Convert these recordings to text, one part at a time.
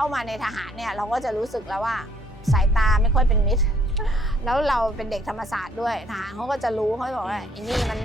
เข้ามาในทหารเนี่ยเราก็จะรู้สึกแล้วว่าสายตาไม่ค่อยเป็นมิตร แล้วเราเป็นเด็กธรรมศาสตร์ด้วยทหารเขาก็จะรู้เขาจะบอกว่าไอ้นี่มัน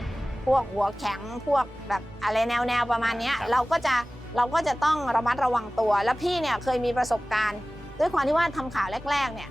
พวกหัวแข็งพวกแบบอะไรแนวแนวๆประมาณเนี้ยครับเราก็จะเราก็จะต้องระมัดระวังตัว แล้วพี่เนี่ยเคยมีประสบการณ์ ด้วยความที่ว่าทำข่าวแรกๆเนี่ย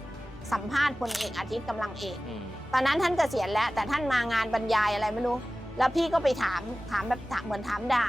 สัมภาษณ์พลเอกอาทิตย์กำลังเอกอืมตอนนั้นท่านเกษียณแล้วแต่ท่านมางานบรรยายอะไรไม่รู้ แล้วพี่ก็ไปถามถามแบบถามเหมือนถามด่า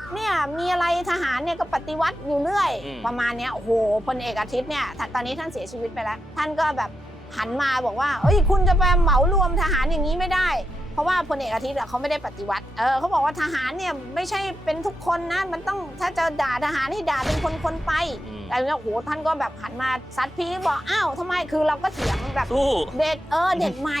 เนี่ยมีอะไรทหารเนี่ยก็ปฏิวัติอยู่เรื่อย อืม ประมาณเนี้ยโอ้โหพลเอกอาทิตย์เนี่ยท่านตอนนี้ท่านเสียชีวิตไปแล้ว ท่านก็แบบหันมาบอกว่าเอ้ยคุณจะไปเหมารวมทหารอย่างนี้ไม่ได้ เพราะว่าพลเอกอาทิตย์อะเขาไม่ได้ปฏิวัติเออเขาบอกว่าทหารเนี่ยไม่ใช่เป็นทุกคนนะมันต้องถ้าจะด่าทหารให้ด่าเป็นคนๆไป อืมแต่เนี่ยโอ้โหท่านก็แบบหันมาซัดพี่บอกอ้าวทำไมคือเราก็เถียงแบบ สู้ เด็กเออเด็กใหม่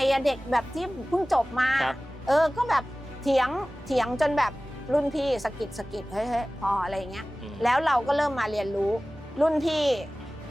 อะเด็กแบบที่เพิ่งจบมา ครับ เออก็แบบเถียงเถียงจนแบบ รุ่นพี่สะกิดสะกิดเฮ้ยเฮ้ยพออะไรอย่างเงี้ยอืมแล้วเราก็เริ่มมาเรียนรู้ รุ่นพี่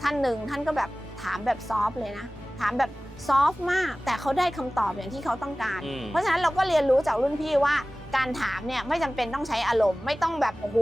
ท่านหนึ่งท่านก็แบบถามแบบซอฟต์เลยนะ ถามแบบซอฟต์มาก แต่เขาได้คำตอบอย่างที่เขาต้องการอืมเพราะฉะนั้นเราก็เรียนรู้จากรุ่นพี่ว่า การถามเนี่ยไม่จำเป็นต้องใช้อารมณ์ ไม่ต้องแบบโอ้โห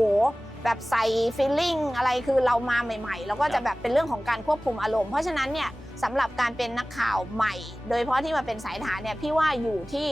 แบบใส่ฟีลลิ่งอะไรคือเรามาใหม่ๆแล้วก็จะแบบเป็นเรื่องของการควบคุมอารมณ์ เพราะฉะนั้นเนี่ยสำหรับการเป็นนักข่าวใหม่ โดยเฉพาะที่มาเป็นสายทหารเนี่ยพี่ว่าอยู่ที่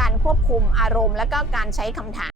การควบคุมอารมณ์ แล้วก็การใช้คำถาม